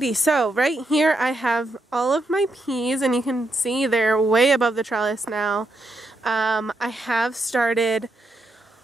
Alrighty, so right here I have all of my peas and you can see they're way above the trellis now. Um, I have started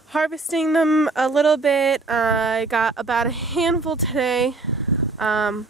harvesting them a little bit. Uh, I got about a handful today. Um,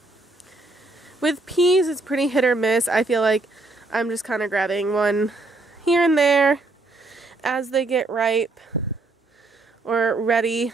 with peas, it's pretty hit or miss. I feel like I'm just kind of grabbing one here and there as they get ripe or ready.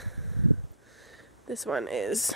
This one is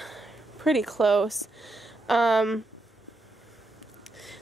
pretty close. Um,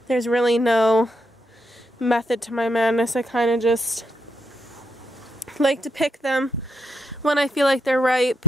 there's really no method to my madness. I kind of just like to pick them when I feel like they're ripe.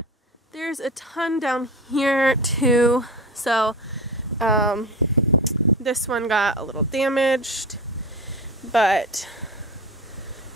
There's a ton down here too. So um, this one got a little damaged, but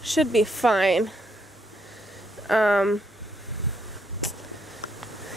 should be fine. Um,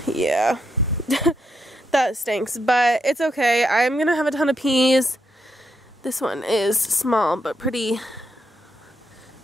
yeah. that stinks, but it's okay. I'm gonna have a ton of peas. This one is small, but pretty,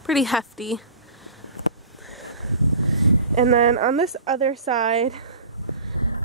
pretty hefty. And then on this other side,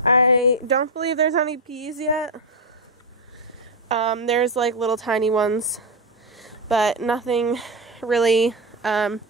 I don't believe there's any peas yet. Um, there's like little tiny ones, but nothing really um,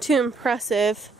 too impressive.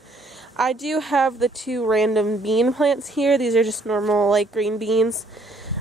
I do have the two random bean plants here. These are just normal like green beans.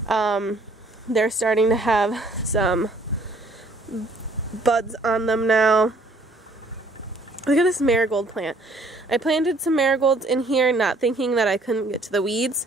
Um, they're starting to have some buds on them now. Look at this marigold plant. I planted some marigolds in here not thinking that I couldn't get to the weeds.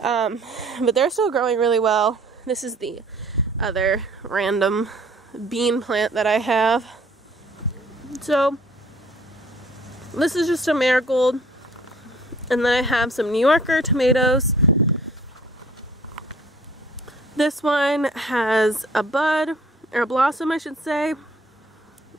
Um, but they're still growing really well. This is the other random bean plant that I have. So this is just a marigold. And then I have some New Yorker tomatoes. This one has a bud, or a blossom I should say,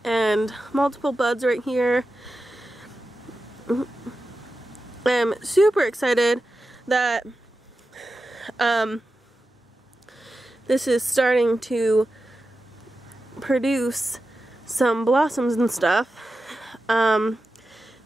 and multiple buds right here. I'm super excited that um, this is starting to produce some blossoms and stuff. Um,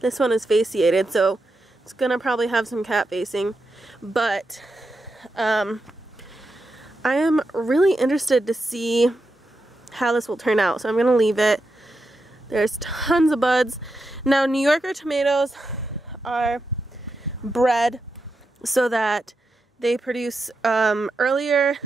this one is fasciated, so it's gonna probably have some cat facing, but um, I am really interested to see how this will turn out, so I'm gonna leave it. There's tons of buds. Now, New Yorker tomatoes are bred so that they produce um, earlier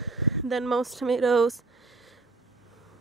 than most tomatoes.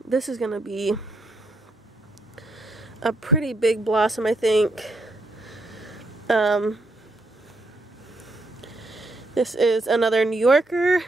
This is gonna be a pretty big blossom, I think. Um, this is another New Yorker.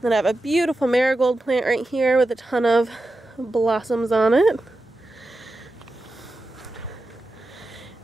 Then I have a beautiful marigold plant right here with a ton of blossoms on it.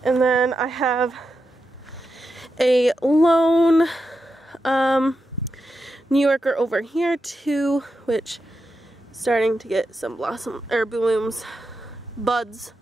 And then I have a lone um, New Yorker over here too, which starting to get some blossom or blooms, buds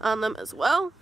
on them as well.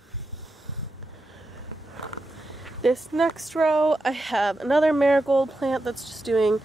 This next row, I have another marigold plant that's just doing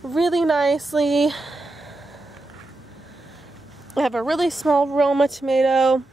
really nicely. I have a really small Roma tomato.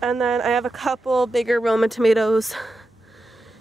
And then I have a couple bigger Roma tomatoes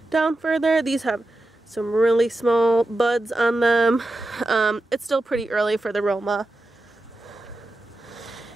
down further. These have some really small buds on them. Um, it's still pretty early for the Roma.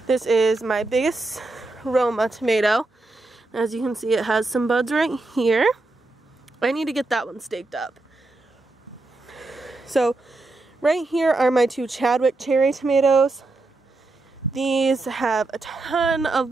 This is my biggest Roma tomato. As you can see, it has some buds right here. I need to get that one staked up. So right here are my two Chadwick cherry tomatoes. These have a ton of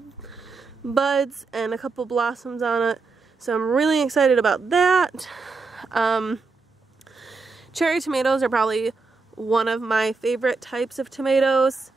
buds and a couple blossoms on it. So I'm really excited about that. Um, cherry tomatoes are probably one of my favorite types of tomatoes.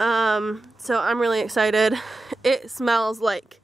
Um, so I'm really excited. It smells like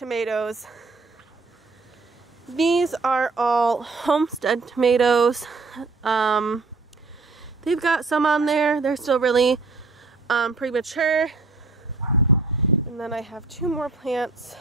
tomatoes. These are all homestead tomatoes. Um, they've got some on there. They're still really um, premature. And then I have two more plants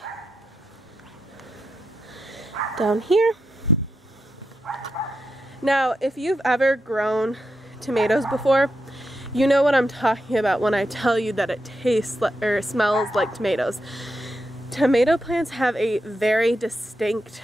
down here. Now, if you've ever grown tomatoes before, you know what I'm talking about when I tell you that it tastes or smells like tomatoes. Tomato plants have a very distinct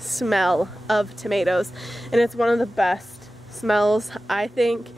smell of tomatoes and it's one of the best smells, I think.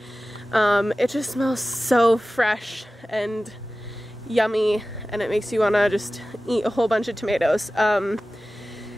Um, it just smells so fresh and yummy and it makes you want to just eat a whole bunch of tomatoes. Um,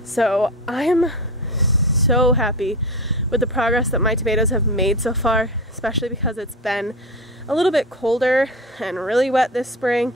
so I'm so happy with the progress that my tomatoes have made so far, especially because it's been a little bit colder and really wet this spring,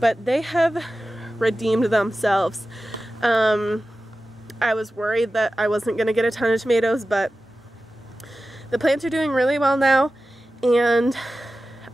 but they have redeemed themselves. Um, I was worried that I wasn't going to get a ton of tomatoes, but the plants are doing really well now, and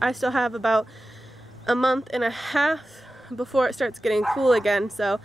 I still have about a month and a half before it starts getting cool again, so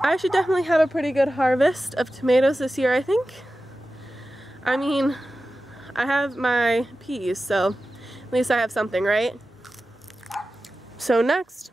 I should definitely have a pretty good harvest of tomatoes this year, I think. I mean, I have my peas, so at least I have something, right? So next,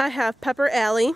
I have Pepper Alley.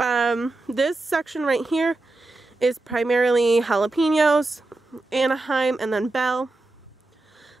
Um, this section right here is primarily jalapenos, Anaheim, and then bell.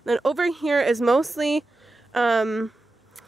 Then over here is mostly um,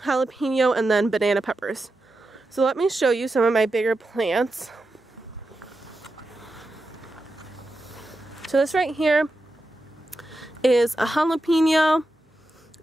jalapeno and then banana peppers. So let me show you some of my bigger plants. So this right here is a jalapeno.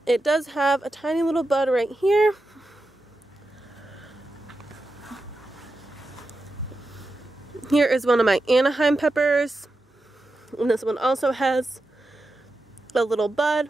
It does have a tiny little bud right here. Here is one of my Anaheim peppers. And this one also has a little bud.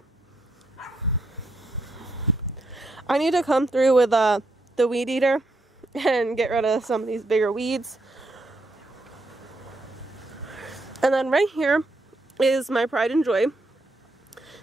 I need to come through with uh, the weed eater and get rid of some of these bigger weeds. And then right here is my pride and joy.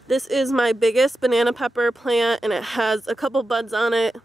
This is my biggest banana pepper plant and it has a couple buds on it.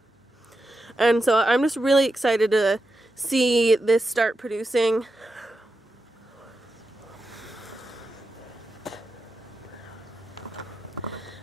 And so I'm just really excited to see this start producing.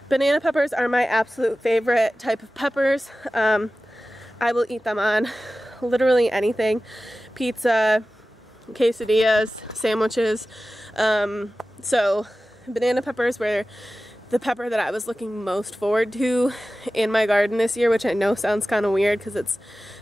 Banana peppers are my absolute favorite type of peppers. Um, I will eat them on literally anything. Pizza, quesadillas, sandwiches. Um, so banana peppers were the pepper that I was looking most forward to in my garden this year, which I know sounds kind of weird because it's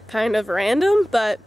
kind of random, but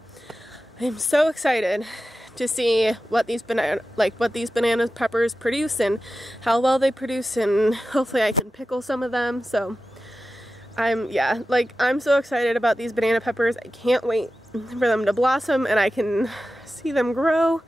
I'm so excited to see what these banana like what these banana peppers produce and how well they produce and hopefully I can pickle some of them. So I'm yeah like I'm so excited about these banana peppers. I can't wait for them to blossom and I can see them grow.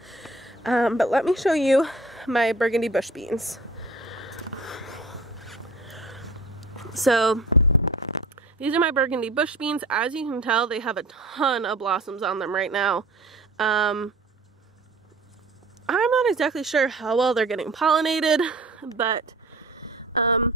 Um, but let me show you my burgundy bush beans. So these are my burgundy bush beans. As you can tell, they have a ton of blossoms on them right now. Um, I'm not exactly sure how well they're getting pollinated, but um,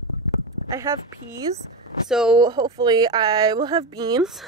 I have peas, so hopefully I will have beans.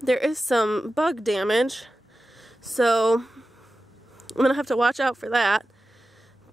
There is some bug damage, so I'm going to have to watch out for that.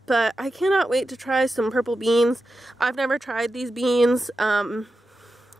But I cannot wait to try some purple beans. I've never tried these beans. Um,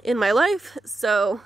in my life. So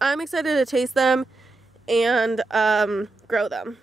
I'm excited to taste them and um, grow them.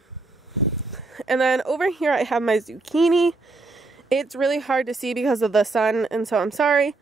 And then over here I have my zucchini. It's really hard to see because of the sun and so I'm sorry.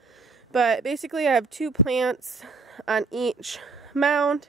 But basically I have two plants on each mound.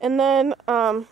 And then um,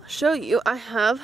I'll show you I have,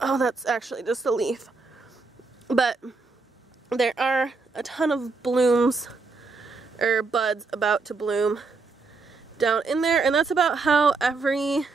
oh that's actually just a leaf. But there are a ton of blooms or buds about to bloom down in there and that's about how every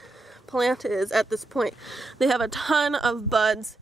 plant is at this point. They have a ton of buds.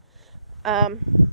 Um,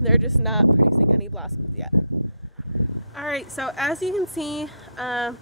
they're just not producing any blossoms yet. Alright, so as you can see, uh,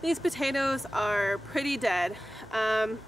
these potatoes are pretty dead. Um,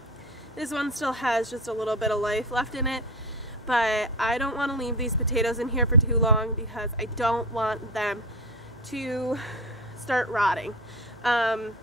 this one still has just a little bit of life left in it but I don't want to leave these potatoes in here for too long because I don't want them to start rotting. Um,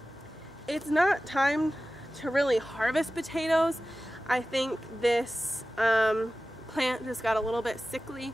it's not time to really harvest potatoes. I think this um, plant just got a little bit sickly.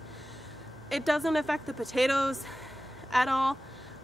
It doesn't affect the potatoes at all.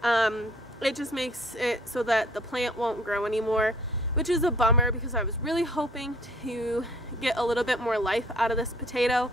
Um, it just makes it so that the plant won't grow anymore which is a bummer because I was really hoping to get a little bit more life out of this potato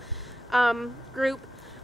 um, group,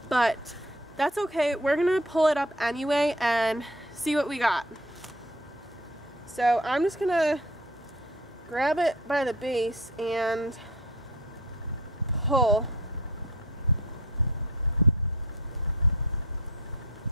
but that's okay. We're gonna pull it up anyway and see what we got. So I'm just gonna grab it by the base and pull.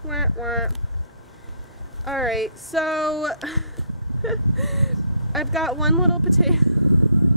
Wah, wah. All right, so I've got one little potato.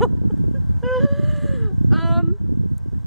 um,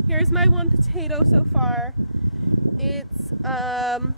here's my one potato so far. It's um,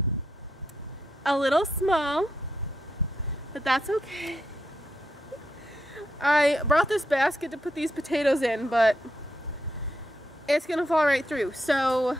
a little small, but that's okay. I brought this basket to put these potatoes in, but it's gonna fall right through. So,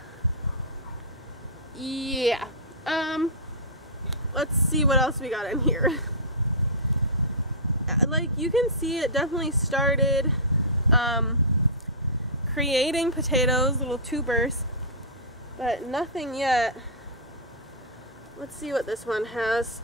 yeah. Um, let's see what else we got in here. like, you can see it definitely started um, creating potatoes, little tubers, but nothing yet. Let's see what this one has.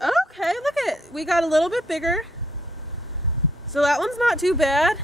Okay, look at it. We got a little bit bigger. So that one's not too bad.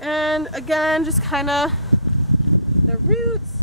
And again, just kind of the roots.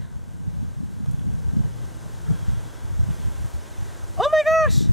Oh my gosh!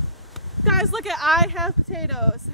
Guys, look at I have potatoes.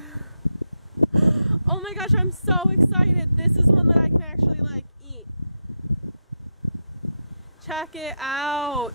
Oh my gosh, I'm so excited. This is one that I can actually like eat. Check it out.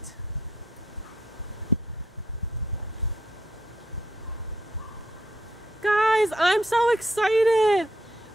Guys, I'm so excited.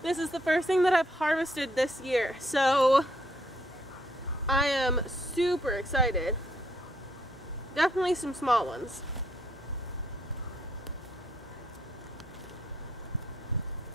This is the first thing that I've harvested this year. So I am super excited. Definitely some small ones.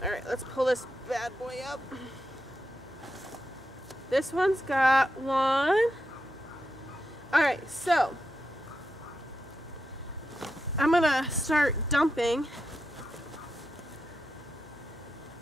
All right, let's pull this bad boy up. This one's got one. All right, so I'm gonna start dumping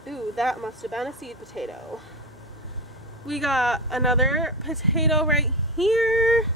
Ooh, that must have been a seed potato. We got another potato right here.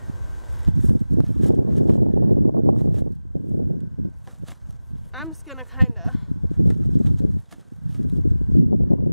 I'm just gonna kind of.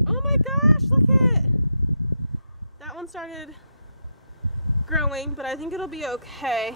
Oh my gosh, look at that one started growing, but I think it'll be okay.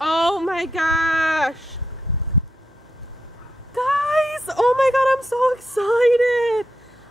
Oh my gosh. Guys, oh my god, I'm so excited.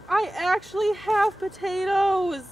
I actually have potatoes.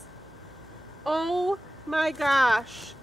Oh my gosh.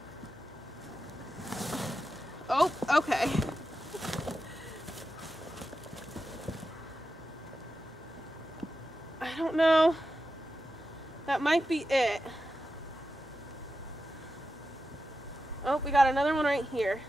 Oh, okay. I don't know. That might be it. Oh, we got another one right here.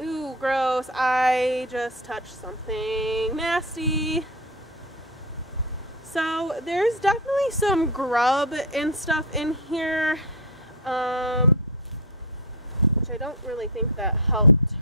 Ooh, gross. I just touched something nasty. So there's definitely some grub and stuff in here, um, which I don't really think that helped.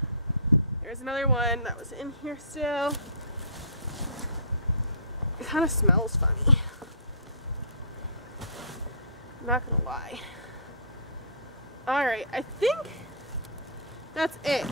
There's another one that was in here still. It kind of smells funny. I'm not gonna lie. Alright, I think that's it.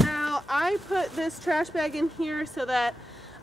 Now, I put this trash bag in here so that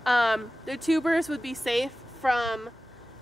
um, the tubers would be safe from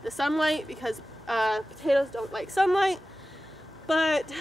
the sunlight because uh, potatoes don't like sunlight. But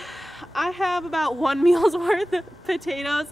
I have about one meal's worth of potatoes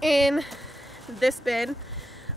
in this bin.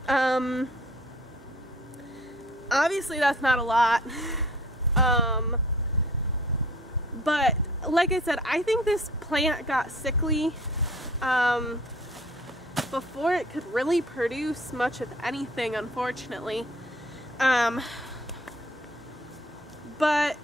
Um, obviously that's not a lot. Um, but like I said, I think this plant got sickly. Um, before it could really produce much of anything, unfortunately. Um, but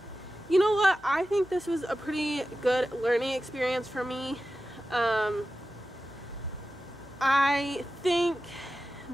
you know what? I think this was a pretty good learning experience for me. Um, I think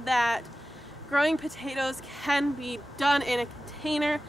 that growing potatoes can be done in a container.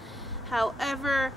However,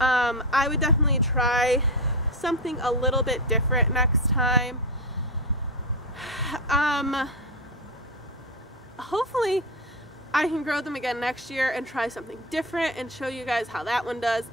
um, I would definitely try something a little bit different next time um, hopefully I can grow them again next year and try something different and show you guys how that one does.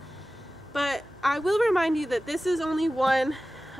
But I will remind you that this is only one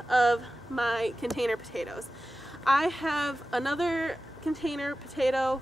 of my container potatoes. I have another container potato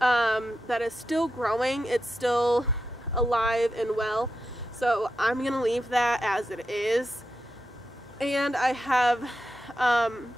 um, that is still growing. It's still alive and well. So I'm going to leave that as it is. and I have um,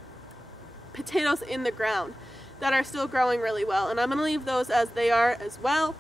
potatoes in the ground that are still growing really well. And I'm going to leave those as they are as well.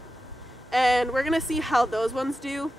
And we're going to see how those ones do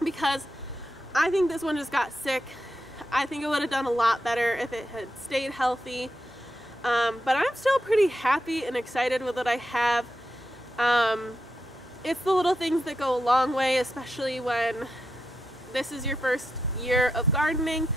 because I think this one just got sick. I think it would have done a lot better if it had stayed healthy. Um, but I'm still pretty happy and excited with what I have. Um, it's the little things that go a long way, especially when this is your first year of gardening.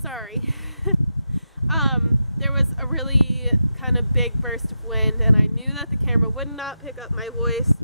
Sorry. um, there was a really kind of big burst of wind and I knew that the camera would not pick up my voice.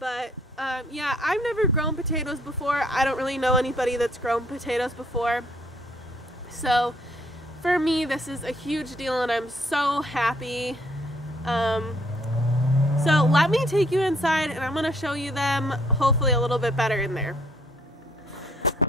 But um, yeah, I've never grown potatoes before. I don't really know anybody that's grown potatoes before. So for me, this is a huge deal and I'm so happy. Um, so let me take you inside and I'm going to show you them hopefully a little bit better in there.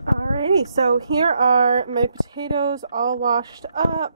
Alrighty, so here are my potatoes all washed up.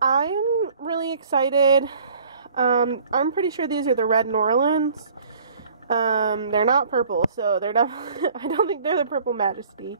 I'm really excited. Um, I'm pretty sure these are the red Norlands. Um, they're not purple, so they're definitely, I don't think they're the purple majesty.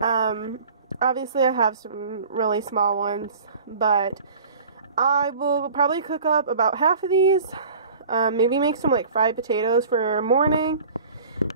Um, obviously I have some really small ones, but I will probably cook up about half of these. Um, maybe make some like fried potatoes for morning.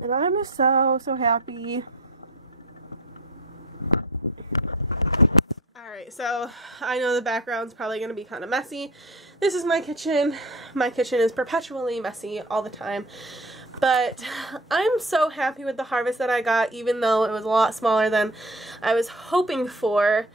And I'm just so, so happy. Alright, so I know the background's probably going to be kind of messy. This is my kitchen. My kitchen is perpetually messy all the time. But I'm so happy with the harvest that I got, even though it was a lot smaller than I was hoping for.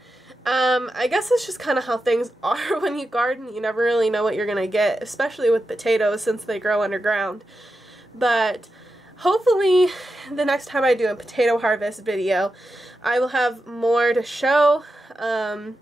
Um, I guess it's just kind of how things are when you garden. You never really know what you're going to get, especially with potatoes since they grow underground. But hopefully the next time I do a potato harvest video, I will have more to show. Um,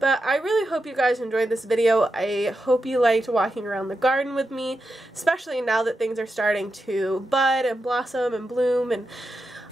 but I really hope you guys enjoyed this video. I hope you liked walking around the garden with me, especially now that things are starting to bud and blossom and bloom and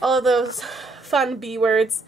all of those fun B words.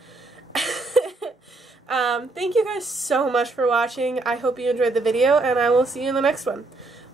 um, thank you guys so much for watching. I hope you enjoyed the video and I will see you in the next one.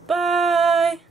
Bye!